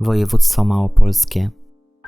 województwo małopolskie,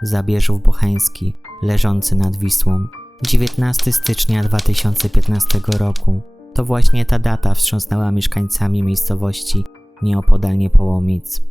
Zabierzów Bocheński, leżący nad Wisłą. 19 stycznia 2015 roku to właśnie ta data wstrząsnęła mieszkańcami miejscowości nieopodal Niepołomic.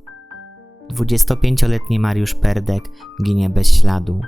25-letni Mariusz Perdek ginie bez śladu.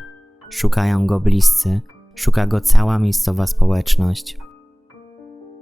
Szukają go bliscy, szuka go cała miejscowa społeczność.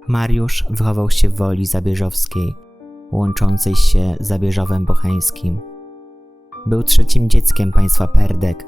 Mariusz wychował się w Woli Zabierzowskiej, łączącej się z Zabierzowem Bocheńskim. Był trzecim dzieckiem państwa Perdek.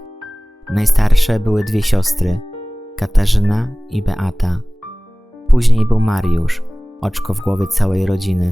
Najstarsze były dwie siostry, Katarzyna i Beata. Później był Mariusz, oczko w głowie całej rodziny.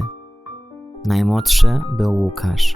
Najmłodszy był Łukasz.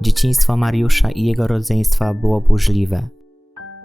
Dzieciństwo Mariusza i jego rodzeństwa było burzliwe,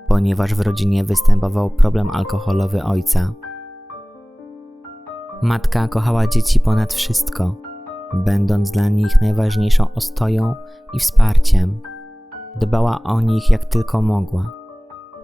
ponieważ w rodzinie występował problem alkoholowy ojca. Matka kochała dzieci ponad wszystko, będąc dla nich najważniejszą ostoją i wsparciem. Dbała o nich jak tylko mogła.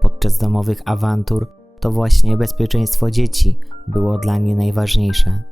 Podczas domowych awantur to właśnie bezpieczeństwo dzieci było dla niej najważniejsze.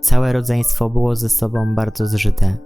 Całe rodzeństwo było ze sobą bardzo zżyte,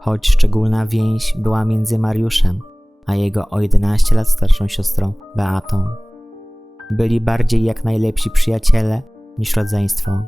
choć szczególna więź była między Mariuszem a jego o 11 lat starszą siostrą Beatą. Byli bardziej jak najlepsi przyjaciele niż rodzeństwo.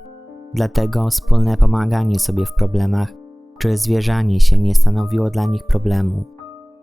Dlatego wspólne pomaganie sobie w problemach czy zwierzanie się nie stanowiło dla nich problemu.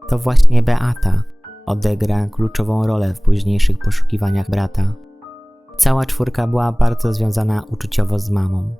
To właśnie Beata odegra kluczową rolę w późniejszych poszukiwaniach brata. Cała czwórka była bardzo związana uczuciowo z mamą.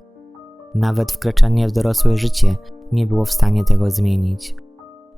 Nawet wkraczanie w dorosłe życie nie było w stanie tego zmienić.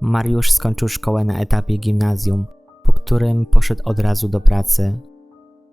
Mariusz skończył szkołę na etapie gimnazjum, po którym poszedł od razu do pracy.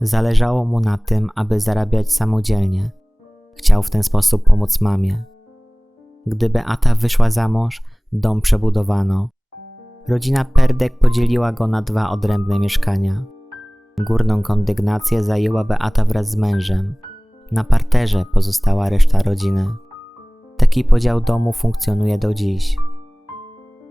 Zależało mu na tym, aby zarabiać samodzielnie. Chciał w ten sposób pomóc mamie. Gdy Beata wyszła za mąż, dom przebudowano. Rodzina Perdek podzieliła go na dwa odrębne mieszkania. Górną kondygnację zajęła Beata wraz z mężem. Na parterze pozostała reszta rodziny. Taki podział domu funkcjonuje do dziś.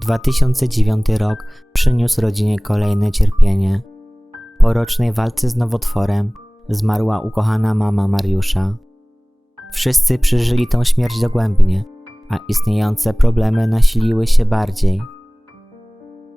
2009 rok przyniósł rodzinie kolejne cierpienie. Po rocznej walce z nowotworem zmarła ukochana mama Mariusza. Wszyscy przeżyli tą śmierć dogłębnie, a istniejące problemy nasiliły się bardziej.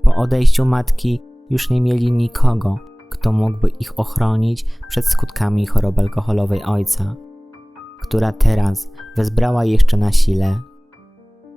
Po odejściu matki już nie mieli nikogo, kto mógłby ich ochronić przed skutkami choroby alkoholowej ojca, która teraz wezbrała jeszcze na sile.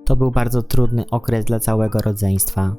To był bardzo trudny okres dla całego rodzeństwa.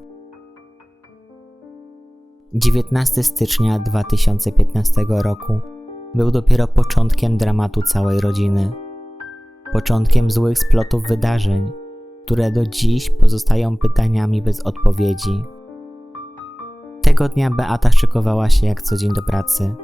19 stycznia 2015 roku był dopiero początkiem dramatu całej rodziny. Początkiem złych splotów wydarzeń, które do dziś pozostają pytaniami bez odpowiedzi. Tego dnia Beata szykowała się jak co dzień do pracy.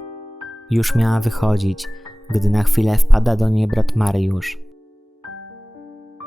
Już miała wychodzić, gdy na chwilę wpada do niej brat Mariusz.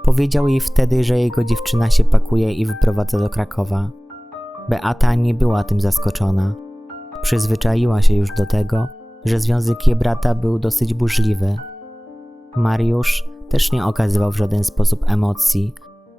Powiedział jej wtedy, że jego dziewczyna się pakuje i wyprowadza do Krakowa. Beata nie była tym zaskoczona. Przyzwyczaiła się już do tego, że związek jej brata był dosyć burzliwy. Mariusz też nie okazywał w żaden sposób emocji,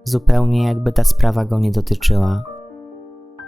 zupełnie jakby ta sprawa go nie dotyczyła.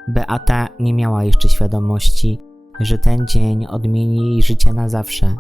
Beata nie miała jeszcze świadomości, że ten dzień odmieni jej życie na zawsze.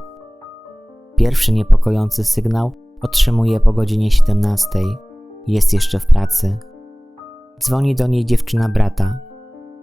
Pierwszy niepokojący sygnał otrzymuje po godzinie 17. Jest jeszcze w pracy. Dzwoni do niej dziewczyna brata,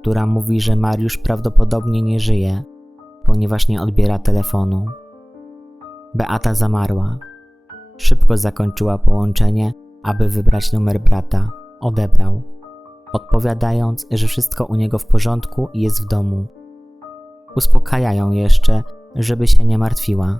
która mówi, że Mariusz prawdopodobnie nie żyje, ponieważ nie odbiera telefonu. Beata zamarła. Szybko zakończyła połączenie, aby wybrać numer brata. Odebrał, odpowiadając, że wszystko u niego w porządku i jest w domu. Uspokaja ją jeszcze, żeby się nie martwiła.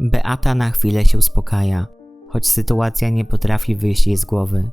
Beata na chwilę się uspokaja, choć sytuacja nie potrafi wyjść jej z głowy.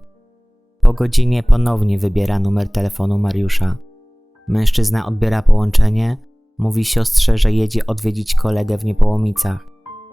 Po godzinie ponownie wybiera numer telefonu Mariusza. Mężczyzna odbiera połączenie, mówi siostrze, że jedzie odwiedzić kolegę w Niepołomicach,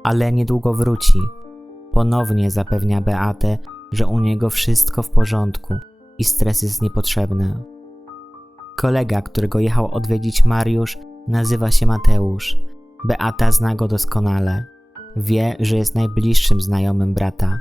ale niedługo wróci. Ponownie zapewnia Beatę, że u niego wszystko w porządku i stres jest niepotrzebny. Kolega, którego jechał odwiedzić Mariusz, nazywa się Mateusz. Beata zna go doskonale. Wie, że jest najbliższym znajomym brata.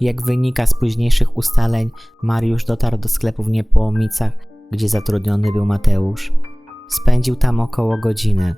Jak wynika z późniejszych ustaleń, Mariusz dotarł do sklepu w Niepołomicach, gdzie zatrudniony był Mateusz. Spędził tam około godziny.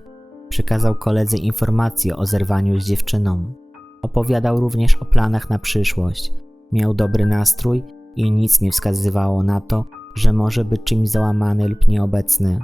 Przekazał koledze informacje o zerwaniu z dziewczyną. Opowiadał również o planach na przyszłość. Miał dobry nastrój i nic nie wskazywało na to, że może być czymś załamany lub nieobecny.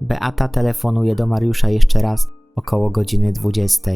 Beata telefonuje do Mariusza jeszcze raz około godziny 20.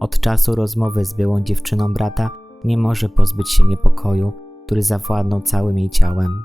Od czasu rozmowy z byłą dziewczyną brata nie może pozbyć się niepokoju, który zawładnął całym jej ciałem.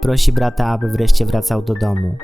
Prosi brata, aby wreszcie wracał do domu.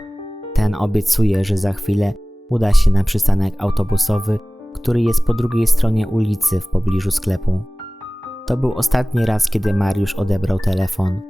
Ten obiecuje, że za chwilę uda się na przystanek autobusowy, który jest po drugiej stronie ulicy w pobliżu sklepu. To był ostatni raz, kiedy Mariusz odebrał telefon.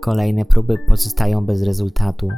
Kolejne próby pozostają bez rezultatu,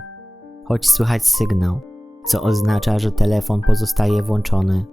choć słychać sygnał, co oznacza, że telefon pozostaje włączony.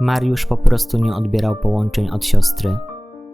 Mariusz po prostu nie odbierał połączeń od siostry.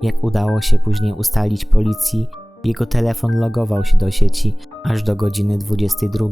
Jak udało się później ustalić policji, jego telefon logował się do sieci aż do godziny 22.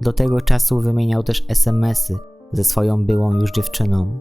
Do tego czasu wymieniał też SMS-y ze swoją byłą już dziewczyną.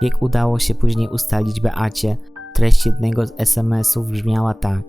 Jak udało się później ustalić Beacie, treść jednego z SMS-ów brzmiała tak: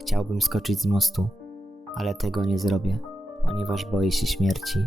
Chciałbym skoczyć z mostu, ale tego nie zrobię, ponieważ boję się śmierci.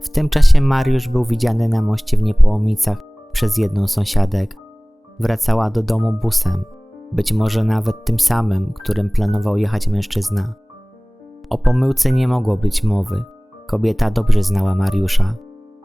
W tym czasie Mariusz był widziany na moście w Niepołomicach przez jedną sąsiadek. Wracała do domu busem, być może nawet tym samym, którym planował jechać mężczyzna. O pomyłce nie mogło być mowy. Kobieta dobrze znała Mariusza.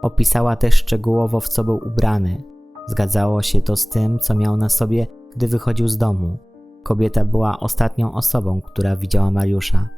Opisała też szczegółowo, w co był ubrany. Zgadzało się to z tym, co miał na sobie, gdy wychodził z domu. Kobieta była ostatnią osobą, która widziała Mariusza.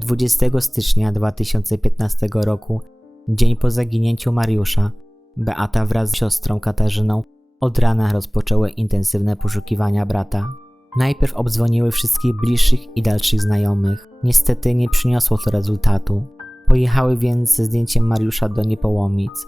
20 stycznia 2015 roku, dzień po zaginięciu Mariusza, Beata wraz z siostrą Katarzyną od rana rozpoczęły intensywne poszukiwania brata. Najpierw obdzwoniły wszystkich bliższych i dalszych znajomych. Niestety nie przyniosło to rezultatu. Pojechały więc ze zdjęciem Mariusza do Niepołomic.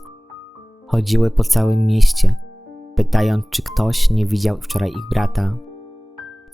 Chodziły po całym mieście, pytając, czy ktoś nie widział wczoraj ich brata.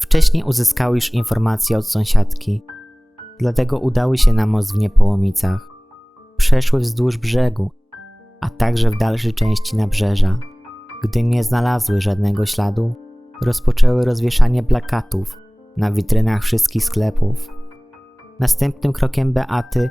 Wcześniej uzyskały już informacje od sąsiadki, dlatego udały się na most w Niepołomicach. Przeszły wzdłuż brzegu, a także w dalszej części nabrzeża. Gdy nie znalazły żadnego śladu, rozpoczęły rozwieszanie plakatów na witrynach wszystkich sklepów. Następnym krokiem Beaty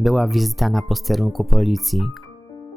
była wizyta na posterunku policji.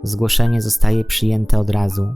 Zgłoszenie zostaje przyjęte od razu.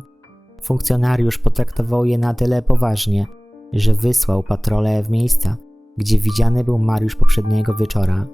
Funkcjonariusz potraktował je na tyle poważnie, że wysłał patrole w miejsca, gdzie widziany był Mariusz poprzedniego wieczora.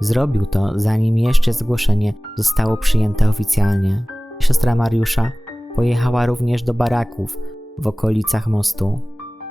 Zrobił to, zanim jeszcze zgłoszenie zostało przyjęte oficjalnie. Siostra Mariusza pojechała również do baraków w okolicach mostu.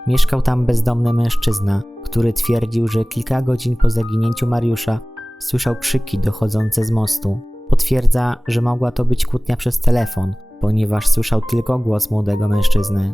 Mieszkał tam bezdomny mężczyzna, który twierdził, że kilka godzin po zaginięciu Mariusza słyszał krzyki dochodzące z mostu. Potwierdza, że mogła to być kłótnia przez telefon, ponieważ słyszał tylko głos młodego mężczyzny.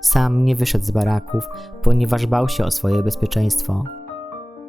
Sam nie wyszedł z baraków, ponieważ bał się o swoje bezpieczeństwo.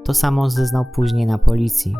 To samo zeznał później na policji.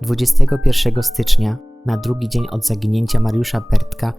21 stycznia, na drugi dzień od zaginięcia Mariusza Pertka,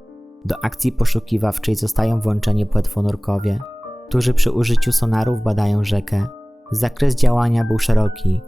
do akcji poszukiwawczej zostają włączeni płetwonurkowie, którzy przy użyciu sonarów badają rzekę. Zakres działania był szeroki,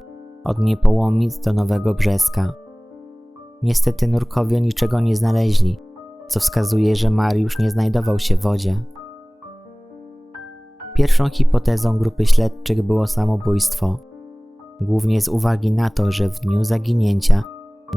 od Niepołomic do Nowego Brzeska. Niestety nurkowie niczego nie znaleźli, co wskazuje, że Mariusz nie znajdował się w wodzie. Pierwszą hipotezą grupy śledczych było samobójstwo, głównie z uwagi na to, że w dniu zaginięcia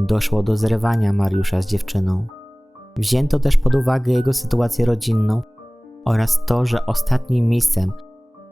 doszło do zrywania Mariusza z dziewczyną. Wzięto też pod uwagę jego sytuację rodzinną oraz to, że ostatnim miejscem,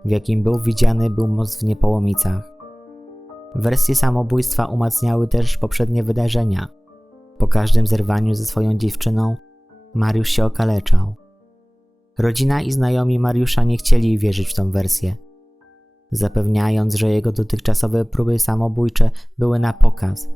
w jakim był widziany, był most w Niepołomicach. Wersje samobójstwa umacniały też poprzednie wydarzenia. Po każdym zerwaniu ze swoją dziewczyną, Mariusz się okaleczał. Rodzina i znajomi Mariusza nie chcieli wierzyć w tą wersję, zapewniając, że jego dotychczasowe próby samobójcze były na pokaz,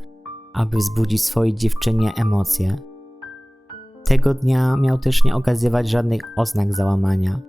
aby wzbudzić swojej dziewczynie emocje. Tego dnia miał też nie okazywać żadnych oznak załamania.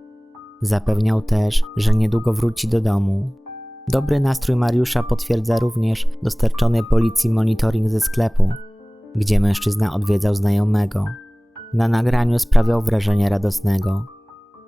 Zapewniał też, że niedługo wróci do domu. Dobry nastrój Mariusza potwierdza również dostarczony policji monitoring ze sklepu, gdzie mężczyzna odwiedzał znajomego. Na nagraniu sprawiał wrażenie radosnego.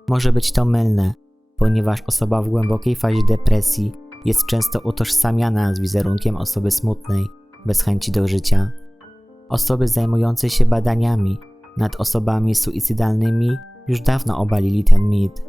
Może być to mylne, ponieważ osoba w głębokiej fazie depresji jest często utożsamiana z wizerunkiem osoby smutnej, bez chęci do życia. Osoby zajmujące się badaniami nad osobami suicydalnymi już dawno obalili ten mit.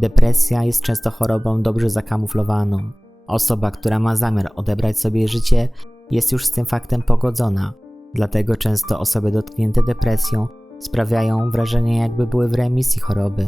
Depresja jest często chorobą dobrze zakamuflowaną. Osoba, która ma zamiar odebrać sobie życie, jest już z tym faktem pogodzona, dlatego często osoby dotknięte depresją sprawiają wrażenie, jakby były w remisji choroby.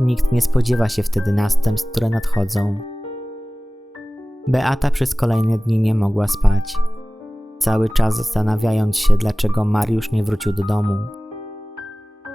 Nikt nie spodziewa się wtedy następstw, które nadchodzą. Beata przez kolejne dni nie mogła spać. Cały czas zastanawiając się, dlaczego Mariusz nie wrócił do domu.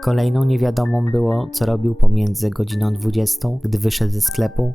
Kolejną niewiadomą było, co robił pomiędzy godziną 20, gdy wyszedł ze sklepu,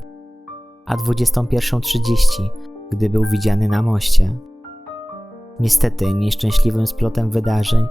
a 21.30, gdy był widziany na moście. Niestety, nieszczęśliwym splotem wydarzeń,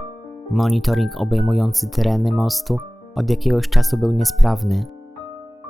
monitoring obejmujący tereny mostu od jakiegoś czasu był niesprawny.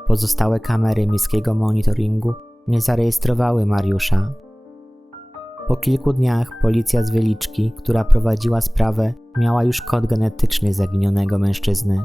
Pozostałe kamery miejskiego monitoringu nie zarejestrowały Mariusza. Po kilku dniach policja z Wieliczki, która prowadziła sprawę, miała już kod genetyczny zaginionego mężczyzny.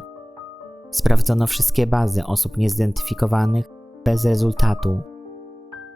Sprawdzono wszystkie bazy osób niezidentyfikowanych bez rezultatu.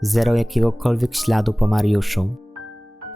Zero jakiegokolwiek śladu po Mariuszu.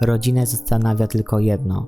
Rodzinę zastanawia tylko jedno.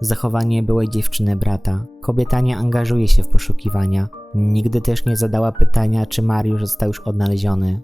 Zachowanie byłej dziewczyny brata. Kobieta nie angażuje się w poszukiwania. Nigdy też nie zadała pytania, czy Mariusz został już odnaleziony.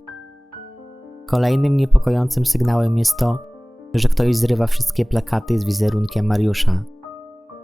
Kolejnym niepokojącym sygnałem jest to, że ktoś zrywa wszystkie plakaty z wizerunkiem Mariusza.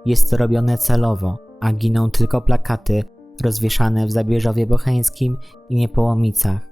Jest to robione celowo, a giną tylko plakaty rozwieszane w Zabierzowie Bocheńskim i Niepołomicach.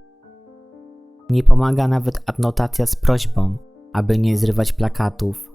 Nie pomaga nawet adnotacja z prośbą, aby nie zrywać plakatów.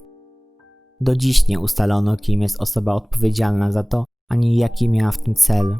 Do dziś nie ustalono, kim jest osoba odpowiedzialna za to, ani jaki miała w tym cel.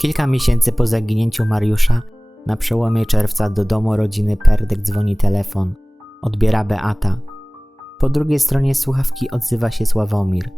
Kilka miesięcy po zaginięciu Mariusza, na przełomie czerwca do domu rodziny Perdek dzwoni telefon. Odbiera Beata. Po drugiej stronie słuchawki odzywa się Sławomir,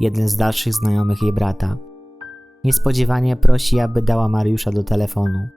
jeden z dalszych znajomych jej brata. Niespodziewanie prosi, aby dała Mariusza do telefonu.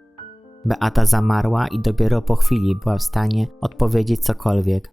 Beata zamarła i dopiero po chwili była w stanie odpowiedzieć cokolwiek.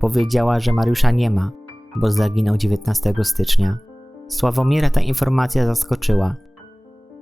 Powiedziała, że Mariusza nie ma, bo zaginął 19 stycznia. Sławomira ta informacja zaskoczyła,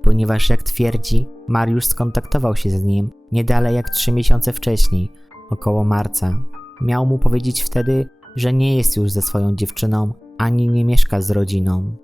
ponieważ jak twierdzi, Mariusz skontaktował się z nim nie dalej jak 3 miesiące wcześniej, około marca. Miał mu powiedzieć wtedy, że nie jest już ze swoją dziewczyną, ani nie mieszka z rodziną.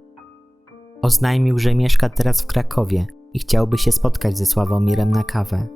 Oznajmił, że mieszka teraz w Krakowie i chciałby się spotkać ze Sławomirem na kawę.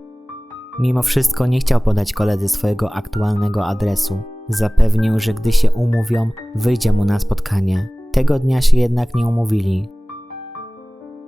Mimo wszystko nie chciał podać koledze swojego aktualnego adresu. Zapewnił, że gdy się umówią, wyjdzie mu na spotkanie. Tego dnia się jednak nie umówili.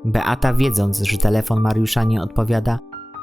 Beata, wiedząc, że telefon Mariusza nie odpowiada,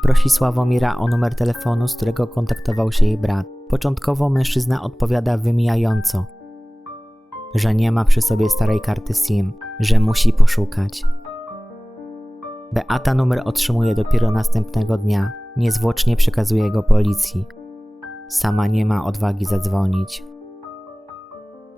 prosi Sławomira o numer telefonu, z którego kontaktował się jej brat. Początkowo mężczyzna odpowiada wymijająco, że nie ma przy sobie starej karty SIM, że musi poszukać. Beata numer otrzymuje dopiero następnego dnia, niezwłocznie przekazuje go policji. Sama nie ma odwagi zadzwonić.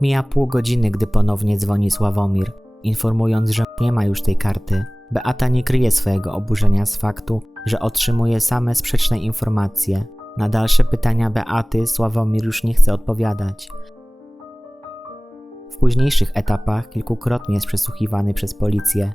Mija pół godziny, gdy ponownie dzwoni Sławomir, informując, że nie ma już tej karty. Beata nie kryje swojego oburzenia z faktu, że otrzymuje same sprzeczne informacje. Na dalsze pytania Beaty Sławomir już nie chce odpowiadać. W późniejszych etapach kilkukrotnie jest przesłuchiwany przez policję.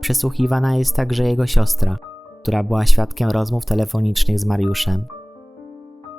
Przesłuchiwana jest także jego siostra, która była świadkiem rozmów telefonicznych z Mariuszem.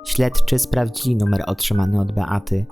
Śledczy sprawdzili numer otrzymany od Beaty.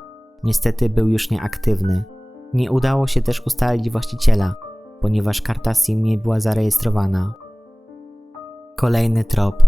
Niestety był już nieaktywny. Nie udało się też ustalić właściciela, ponieważ karta SIM nie była zarejestrowana. Kolejny trop.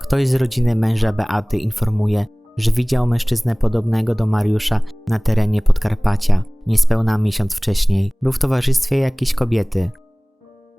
Ktoś z rodziny męża Beaty informuje, że widział mężczyznę podobnego do Mariusza na terenie Podkarpacia, niespełna miesiąc wcześniej. Był w towarzystwie jakiejś kobiety.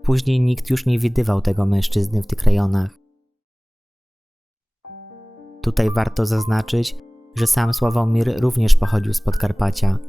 Później nikt już nie widywał tego mężczyzny w tych rejonach. Tutaj warto zaznaczyć, że sam Sławomir również pochodził z Podkarpacia.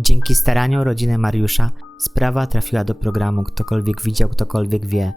Dzięki staraniom rodziny Mariusza sprawa trafiła do programu Ktokolwiek widział, ktokolwiek wie,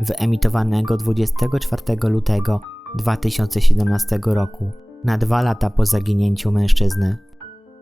wyemitowanego 24 lutego 2017 roku, na dwa lata po zaginięciu mężczyzny.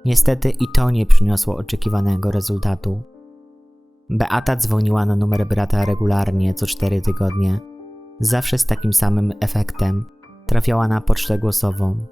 Niestety i to nie przyniosło oczekiwanego rezultatu. Beata dzwoniła na numer brata regularnie co 4 tygodnie, zawsze z takim samym efektem. Trafiała na pocztę głosową.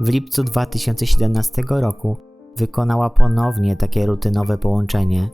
W lipcu 2017 roku wykonała ponownie takie rutynowe połączenie.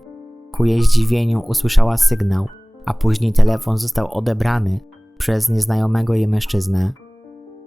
Ku jej zdziwieniu usłyszała sygnał, a później telefon został odebrany przez nieznajomego jej mężczyznę.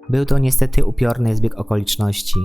Był to niestety upiorny zbieg okoliczności.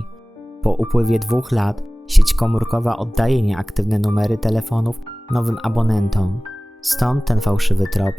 Po upływie dwóch lat sieć komórkowa oddaje nieaktywne numery telefonów nowym abonentom. Stąd ten fałszywy trop.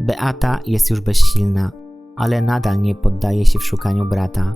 Beata jest już bezsilna, ale nadal nie poddaje się w szukaniu brata.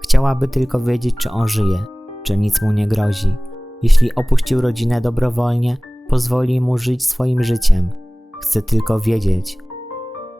Chciałaby tylko wiedzieć, czy on żyje, czy nic mu nie grozi. Jeśli opuścił rodzinę dobrowolnie, pozwoli mu żyć swoim życiem. Chce tylko wiedzieć.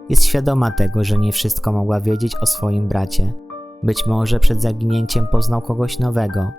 Jest świadoma tego, że nie wszystko mogła wiedzieć o swoim bracie. Być może przed zaginięciem poznał kogoś nowego.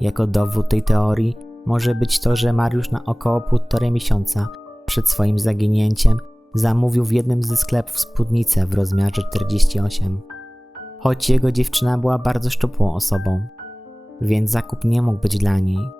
Jako dowód tej teorii może być to, że Mariusz na około półtorej miesiąca przed swoim zaginięciem zamówił w jednym ze sklepów spódnicę w rozmiarze 48. Choć jego dziewczyna była bardzo szczupłą osobą, więc zakup nie mógł być dla niej.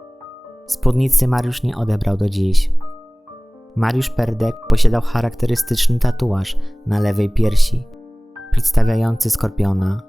Spódnicy Mariusz nie odebrał do dziś. Mariusz Perdek posiadał charakterystyczny tatuaż na lewej piersi, przedstawiający skorpiona.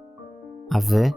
A wy?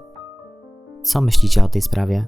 Co myślicie o tej sprawie?